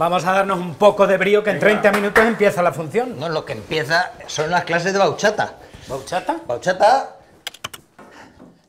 Vamos a darnos un poco de brío que en 30 minutos empieza la función. No, lo que empieza son las clases de bauchata. ¿Bauchata? Bauchata.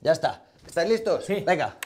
Ya está. ¿Estáis listos? Sí. Venga.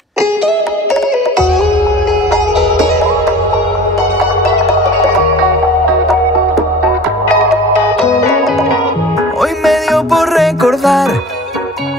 Hoy me dio por recordar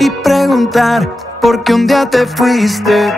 y preguntar por qué un día te fuiste.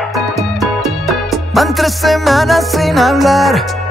Van tres semanas sin hablar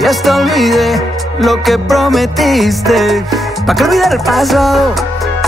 y hasta olvidé lo que prometiste. ¿Para qué olvidar el pasado?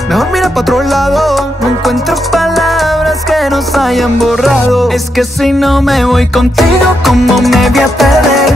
Mejor mira para otro lado. No encuentro palabras que nos hayan borrado. Es que si no me voy contigo, ¿cómo me voy a perder?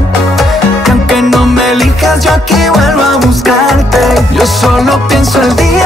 Que aunque no me elijas, yo aquí vuelvo a buscarte. Yo solo pienso el día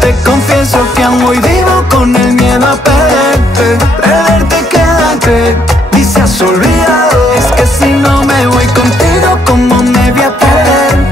Te confieso que aún hoy vivo con el miedo a perderte. Perderte quédate has olvidado. Es que si no me voy contigo, ¿cómo me voy a perder?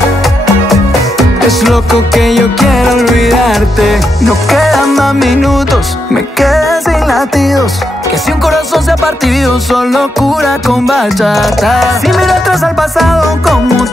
Es loco que yo quiero olvidarte. No quedan más minutos, me quedé sin latidos. Que si un corazón se ha partido, solo cura con bachata. Si miro atrás al pasado, ¿cómo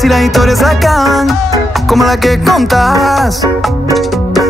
Si las historias acaban, como la que contabas.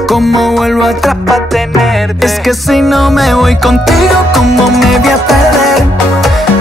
¿Cómo vuelvo atrás para tenerte? Es que si no me voy contigo, ¿cómo me voy a perder?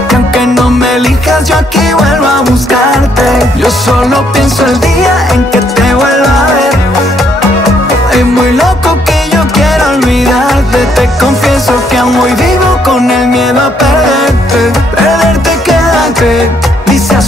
Que aunque no me elijas, yo aquí vuelvo a buscarte. Yo solo pienso el día en que te vuelva a ver. Es muy loco que yo quiero olvidarte. Te confieso que aún hoy vivo con el miedo a perderte. Perderte quédate y se has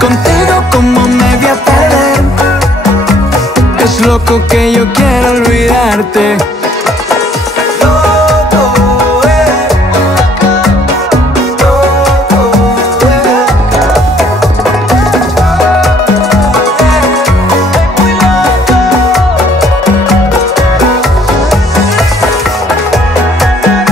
contigo, ¿cómo me voy a perder? Es loco que yo quiero olvidarte.